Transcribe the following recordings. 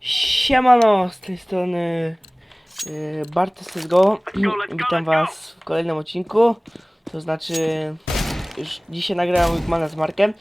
Siemano, z tej strony yy, Bartes CSGO. Witam was w kolejnym odcinku. To znaczy, już dzisiaj nagrałem Wigmana z Markiem.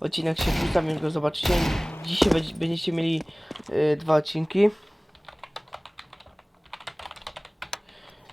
Odcinek się wrzuca, więc go zobaczycie. Dzisiaj będzie- będziecie mieli yy, dwa odcinki.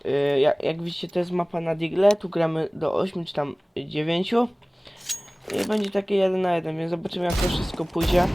Yy, jak, jak widzicie, to jest mapa na Digle. Tu gramy do 8 czy tam 9. I będzie takie jeden na jeden, więc zobaczymy jak to wszystko pójdzie.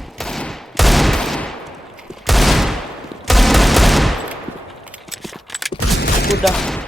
Kurde.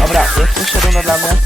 Dobra, jest jeszcze runda dla mnie.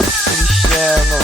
Oczywiście, no.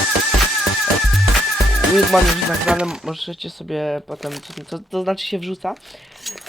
Wigman już nagrany, możecie sobie potem, to, to, to znaczy się wrzuca.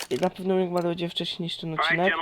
I na pewno Wigman będzie wcześniej niż ten odcinek.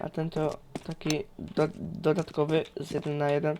A ten to taki do, dodatkowy z 1 na 1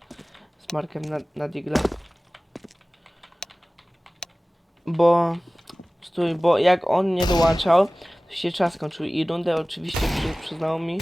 z Markiem na, na Digle. Bo stój, bo jak on nie dołączał, się czas skończył i rundę oczywiście przy, przyznał mi.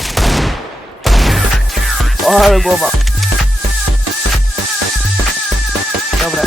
O, ale głowa. Dobra.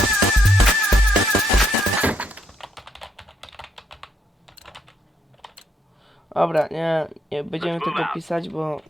Dobra, nie, nie będziemy tego pisać, bo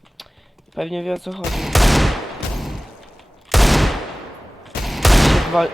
pewnie wie o co chodzi.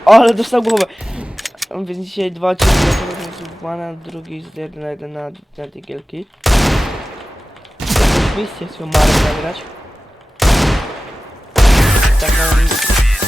O, ale dostał głowę! Więc dzisiaj dwa odcinki z Mana, drugi z 1 na 1 na, na digielki. Jakąś misję chciał Marek nagrać. Taką,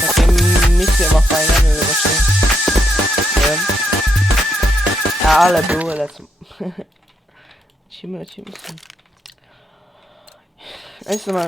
takie misje ma fajne, nie zobaczymy. Nie wiem. A, ale były lecą. lecimy, lecimy.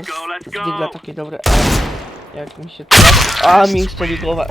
Go, let's z Digla go. takie dobre, ale jak mi się to... A, mi głowa.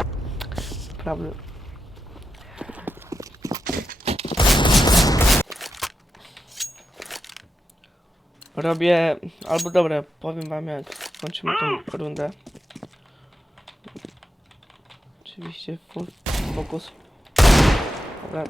Prawda. Robię... Albo dobra, powiem wam jak kończymy tą rundę. Oczywiście full focus. Dobra.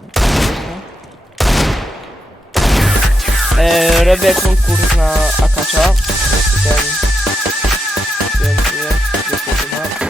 E, robię konkurs na Akasza. Jest ten...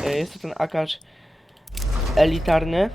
E, jest to ten Akasz elitarny.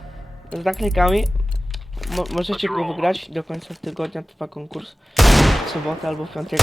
Z naklejkami. Mo możecie go wygrać. Do końca tygodnia trwa konkurs. W sobotę albo w piątek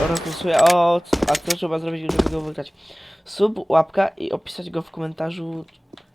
ro- rozlosuję. O, a co trzeba zrobić, żeby go wygrać? Sub, łapka i opisać go w komentarzu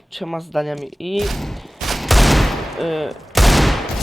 trzema zdaniami. I... Yy,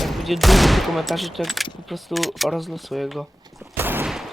jak będzie dużo tych komentarzy, to po prostu rozlosuję go.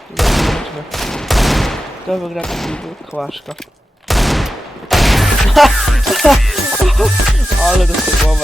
Zobaczmy. Kto wygra takiego kołaszka? Ale dostał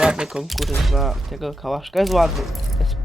ładny konkurs na tego kałaszka. Jest ładny. Jest,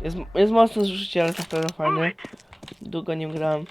jest, jest mocno zużycie, ale naprawdę fajny. Długo nie grałem.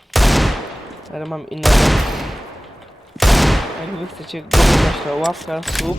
Ale mam innego. Jak wy chcecie go to łapka, sub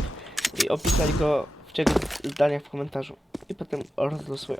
i opisać go w czego zdaniach w komentarzu. I potem rozlosuję.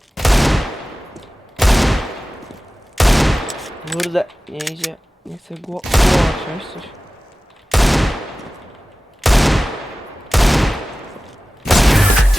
Kurde, nie idzie. Nie chcę gło głowa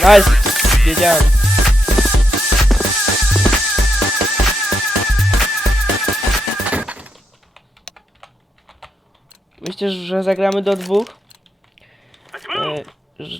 coś. Nice! Wiedziałem. Myślę, że zagramy do dwóch. E, że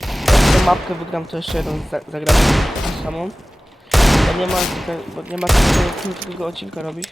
mapkę wygram, to jeszcze jeden za zagramy samą. Bo nie ma bo nie ma krótkiego odcinka robić.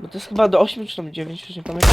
Bo to jest chyba do 8 czy tam 9, już nie pamiętam.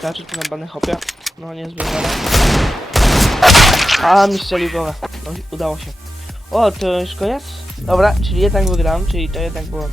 Znaczy tu na bany hopia. No nie zbyt bane. A mi głowę. No udało się. O, to już koniec? Dobra, czyli jednak wygrałem, czyli to jednak było...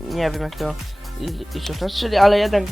Nie wiem jak to liczę czas, czyli ale jednak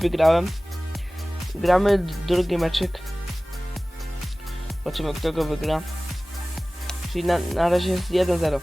wygrałem. Gramy drugi meczyk. Zobaczymy kto go wygra. Czyli na, na razie jest 1-0.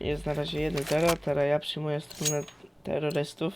Jest na razie 1-0, teraz ja przyjmuję stronę terrorystów.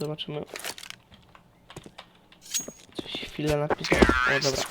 Zobaczymy. Chwilę napisał. O dobra.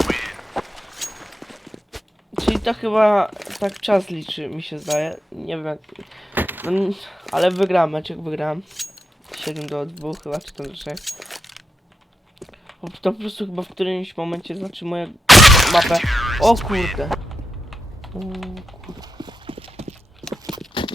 Czyli to chyba tak czas liczy mi się zdaje. Nie wiem jak. No, ale wygrałem, meczek wygrałem. 7 do 2 chyba, czy do 3. To po prostu chyba w którymś momencie zatrzymuję mapę. O kurde. O kurde.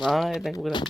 No ale jednak wygrałem.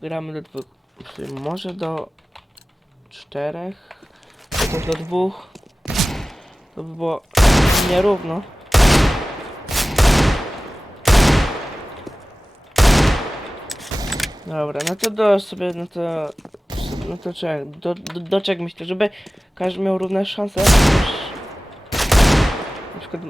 Gramy do dwóch. Może do czterech, to do dwóch. To by było nierówno. Dobra, no to do sobie, no to... No to czek, do, do, do czego myślę, żeby każdy miał równe szanse? Na przykład.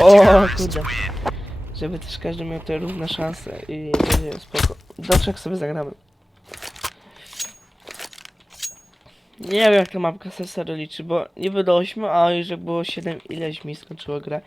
O kurde. Żeby też każdy miał te równe szanse i będzie spoko. Do czego sobie zagramy? Nie wiem jak ta mapka se liczy, bo niby do 8, a już jak było 7 ileś mi skończyło grę.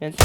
Więc nie.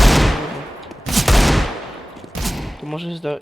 To może jest do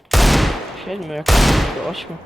7, jak do 8.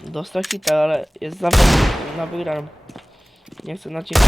Dostał hita, ale jest zawsze na wygraną. Nie chcę na ciebie.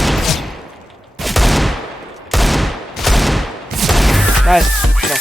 Nice, no.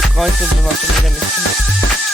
W końcu zobaczymy ile jest.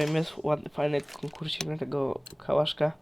Jest ładny, fajny konkursik na tego kałaszka.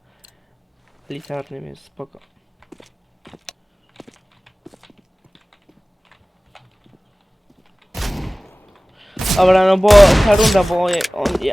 Elitarnym jest spoko. Dobra, no bo ta runda, bo on,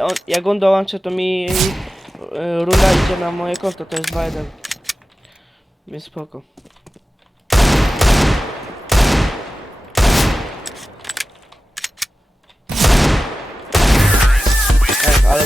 on, jak on dołączy, to mi y, runda idzie na moje konto, to jest 2-1. Więc spoko.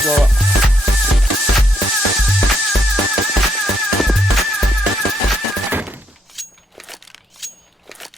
Goła.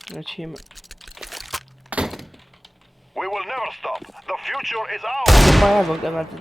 Lecimy. We will never stop. The future is ours. Chyba w ogóle na te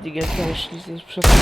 już nic nie przesunę.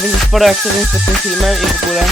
Będzie sporo aktywów pod tym filmem i w ogóle,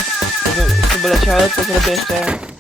żeby leciały, to zrobię jeszcze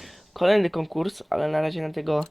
kolejny konkurs, ale na razie na tego,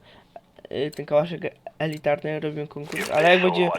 y, ten kałaszek elitarny robię konkurs, ale jak będzie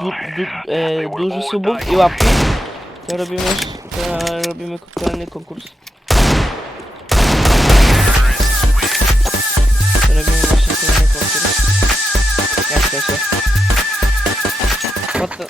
du, du, e, dużo subów i łapki, to robimy, to robimy kolejny konkurs. To robimy właśnie kolejny konkurs. Jak chcecie. To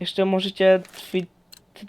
jeszcze możecie tweet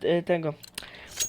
e, tego,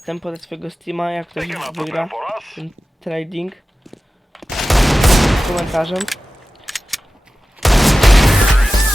ten podać swojego Steama, jak ktoś wygra ten trading komentarzem.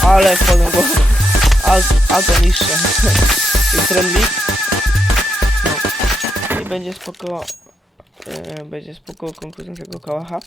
Ale wchodzą głową. A to niższe. I friendly. No. I będzie spoko. e, będzie spoko konkurs na tego kałacha.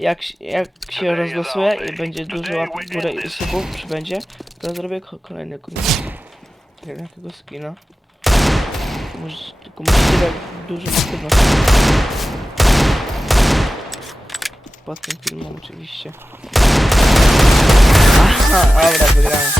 Jak, się- jak się rozlosuje i będzie dużo łapek w górę i subów przybędzie, to zrobię ko- kolejny konkurs. Tego skina. Może, tylko musicie dać dużą aktywność. Pod tym filmem oczywiście. Aha, dobra, wygrałem.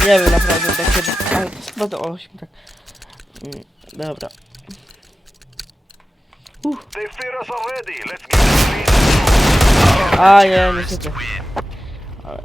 Nie wiem naprawdę takie, ale to jest do 8, tak. Mm, dobra. They fear us already. Let's give them reason. A nie, niestety. Ale...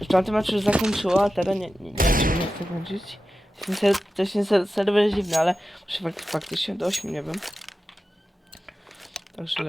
Już tamty mecz już zakończyło, a teraz nie, nie, nie wiem czy nie chcę kończyć. To się- To się ser- serwer jest dziwny, ale fak faktycznie do 8, nie wiem. Także Today lecimy. is our day to fight. Resist the się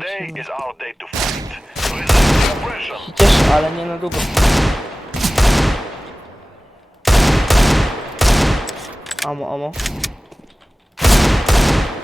cieszę, ale nie na długo. Amo, amo.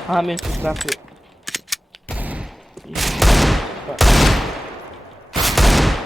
A, mnie tu trafił.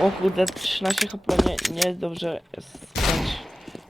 O kurde, 13 chyba nie, nie dobrze jest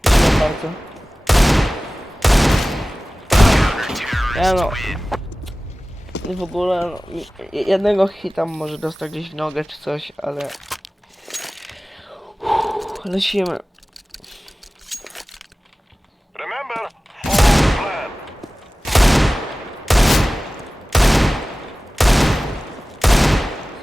źle bardzo. Ja no. W ogóle no, jednego hita może dostać gdzieś w nogę czy coś, ale Lecimy. Remember, follow the plan.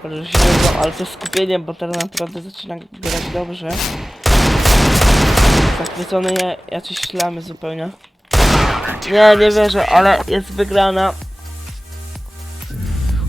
Sorry, że się wyzwał, ale to skupienie, bo teraz naprawdę zaczyna grać dobrze. Zachwycony ja, jacyś ślamy zupełnie. Nie, nie wierzę, ale jest wygrana.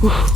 Uff.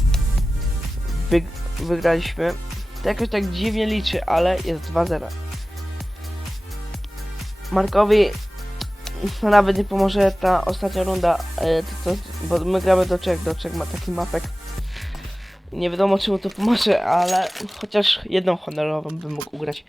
Wyg wygraliśmy. To jakoś tak dziwnie liczy, ale jest 2-0. Markowi nawet nie pomoże ta ostatnia runda, e, to, to, bo my gramy do trzech, do trzech ma taki mapek. Nie wiadomo czemu to pomoże, ale chociaż jedną honorową bym mógł ugrać.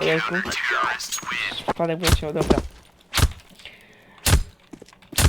Ojejku. Przypadek wrócił, dobra.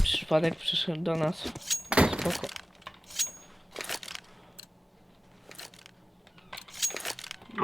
Przypadek przyszedł do nas. Spoko.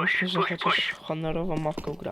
Myślę, że chociaż honorową mapką gra.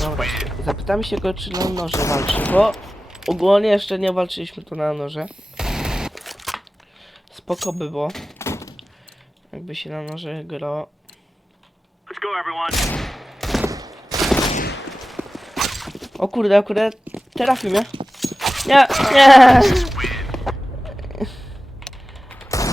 Dobra, zapytamy się go, czy na noże walczy, bo ogólnie jeszcze nie walczyliśmy tu na noże. Spoko by było, jakby się na noże grało. O kurde, o kurde, trafił mnie. Nie, nie!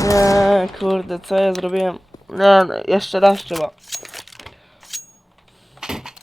Nie, kurde, co ja zrobiłem? Nie, no, jeszcze raz trzeba.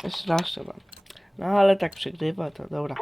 Jeszcze raz trzeba. No ale tak przegrywa, to dobra.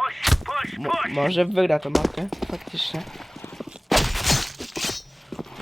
Może wygra tą mapkę, faktycznie.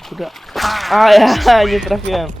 Kurde. A ja nie trafiłem.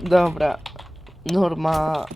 Dobra. Norma.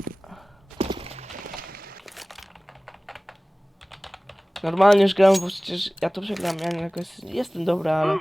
Normalnie już gram, bo przecież ja to przegram, ja nie jakoś jestem dobra, ale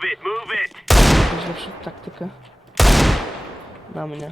jakąś lepszą taktykę. Na mnie.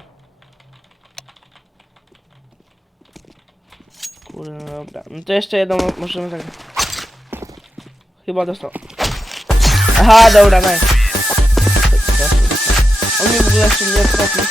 Kurde, no dobra. No to jeszcze jedną mo- możemy zagrać. Chyba dostał. Aha, dobra, nice. On mnie w ogóle jeszcze nie trafił.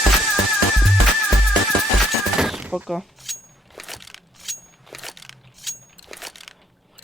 Spoko.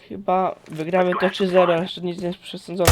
Chyba wygramy to 3-0, jeszcze nic nie jest przesądzone.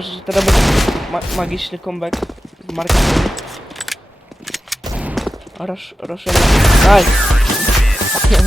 Że teraz będzie ma magiczny comeback z marketingu. Rosz, roszę. Aj! Nie,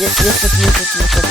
nie, niestety, niestety, niestety.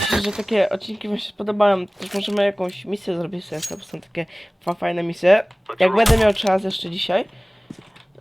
Myślę, że takie odcinki wam się spodobają. Też możemy jakąś misję zrobić sobie, bo są takie fa- fajne misje. Jak będę miał czas jeszcze dzisiaj,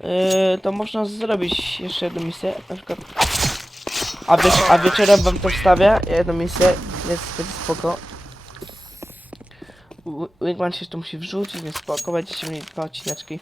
yy, to można zrobić jeszcze jedną misję, na przykład a, wiecz a wieczorem wam to wstawię, jedną misję, jest wtedy spoko. Wi- Wingman się to musi wrzucić, więc spoko, będziecie mieli dwa odcineczki.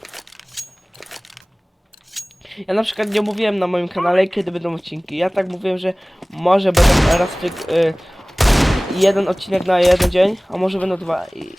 Ja na przykład nie mówiłem na moim kanale, kiedy będą odcinki. Ja tak mówiłem, że może będą raz w y, jeden odcinek na jeden dzień, a może będą dwa. I, i-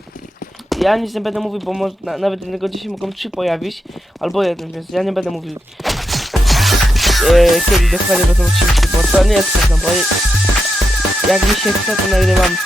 ja nic nie będę mówił, bo może, na, nawet jednego dzisiaj mogą trzy pojawić, albo jeden, więc ja nie będę mówił e, kiedy dokładnie będą odcinki, bo to nie jest pewne, bo je- jak mi się chce, to nagrywam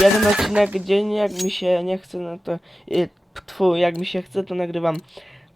jeden odcinek dziennie, jak mi się nie chce, no to e, tfu, jak mi się chce, to nagrywam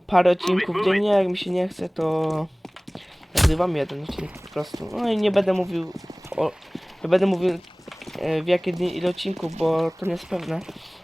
parę odcinków dziennie, jak mi się nie chce, to nagrywam jeden odcinek po prostu. No i nie będę mówił o, nie będę mówił e, w jakie dni ile odcinków, bo to nie jest pewne.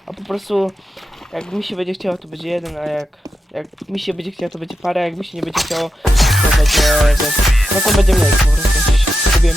A po prostu jak mi się będzie chciało, to będzie jeden, a jak, jak mi się będzie chciało, to będzie parę, a jak mi się nie będzie chciało, to będzie, no to będzie mniej po prostu, się.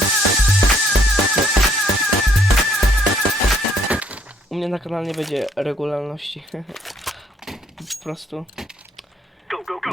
U mnie na kanale nie będzie regularności. po prostu.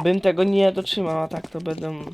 Bym tego nie dotrzymał, a tak to będą...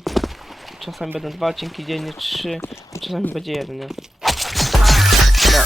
Czasami będą dwa odcinki dziennie, trzy, a czasami będzie jeden, nie? No.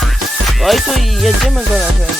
No i tu i jedziemy go na ten...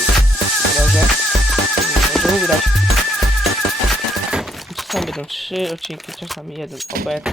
Może ugrać. Czasami będą trzy odcinki, czasami jeden. Obojętnie.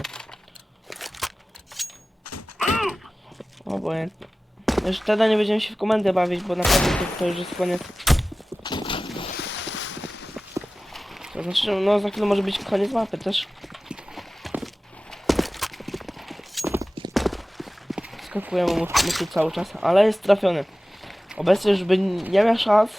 Obojętnie. Już wtedy nie będziemy się w komendę bawić, bo naprawdę to, to już jest koniec. To znaczy, no za chwilę może być koniec mapy też. Skakujemy mu, mu tu cały czas, ale jest trafiony. Obecnie już by nie miał szans,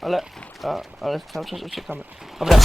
ale, a, ale cały czas uciekamy. Dobra.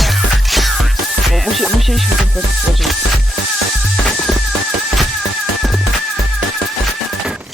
Bo musi, musieliśmy to skończyć.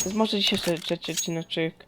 Więc może dzisiaj jeszcze trzeci odcineczek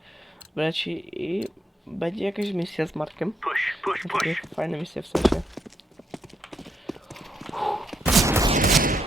leci i będzie jakaś misja z Markiem. Push, push, push. fajne misje w sensie.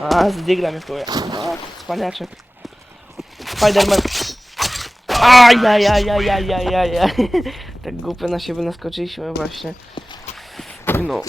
A, z Digla mnie pluje. O, cwaniaczek. Spiderman. Ajajajajajajajaj. Tak głupio na siebie naskoczyliśmy właśnie. No.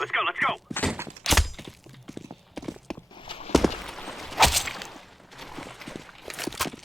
Let's go, let's go.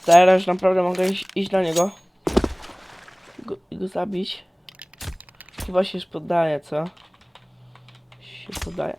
Teraz naprawdę mogę iść, iść na niego. Go, i go zabić. Chyba się już poddaje, co? Się poddaje.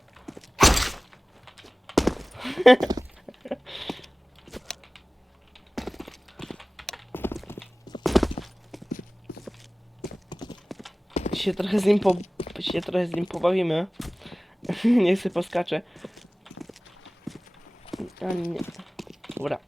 się trochę z nim po, się trochę z nim pobawimy. Niech sobie poskacze. A nie. Dobra.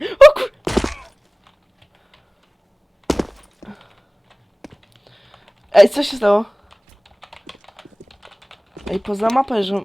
O. Ej, co się stało? Ej, poza mapę, że...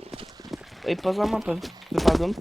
Ej, poza mapę wypadłem.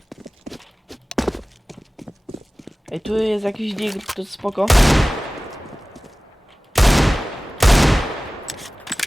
Ej, tu jest jakiś dig, to spoko.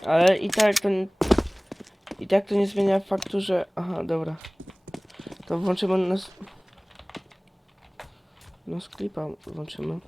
Ale i tak to... nie- I tak to nie zmienia faktu, że... Aha, dobra. To włączymy nas... No sklipa włączymy.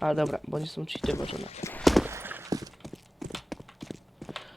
A, dobra, bo nie są cheaty włożone.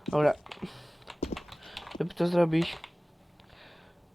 Dobra. Żeby to zrobić,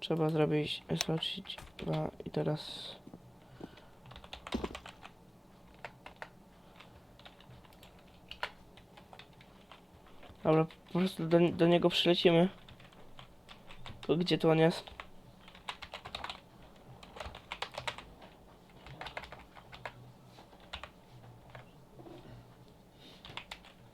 trzeba zrobić S32 i teraz... Dobra, po prostu do, do niego przylecimy. Gdzie to on jest?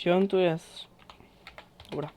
Gdzie on tu jest? Dobra.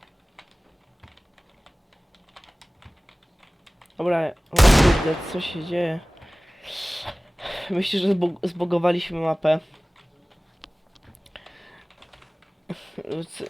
Dobra, kurde, co się dzieje? Myślę, że zbug zbugowaliśmy mapę.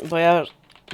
Bo ja,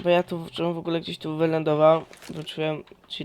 bo ja tu, w ogóle gdzieś tu wylądował, wyczułem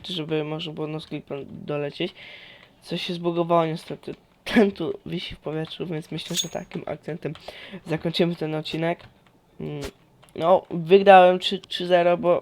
żeby można było no dolecieć. Coś się zbugowało niestety. Ten tu wisi w powietrzu, więc myślę, że takim akcentem zakończymy ten odcinek. No, wygrałem 3 3-0, bo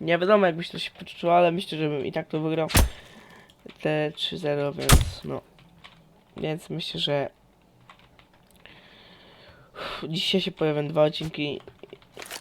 nie wiadomo jakbyś to się poczuł, ale myślę, że bym i tak to wygrał. Te 3-0, więc no. Więc myślę, że Uff, dzisiaj się pojawią dwa odcinki.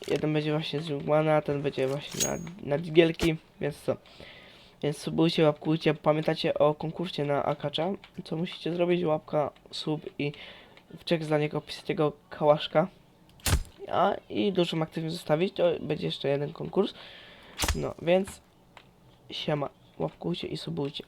Jeden będzie właśnie z Jungmana, ten będzie właśnie na, na więc co. Więc subujcie, łapkujcie. Pamiętacie o konkursie na Akacza. Co musicie zrobić? Łapka, sub i w trzech zdaniach opisać tego kałaszka. A i dużą aktywność zostawić, to będzie jeszcze jeden konkurs. No, więc siema, łapkujcie i subujcie.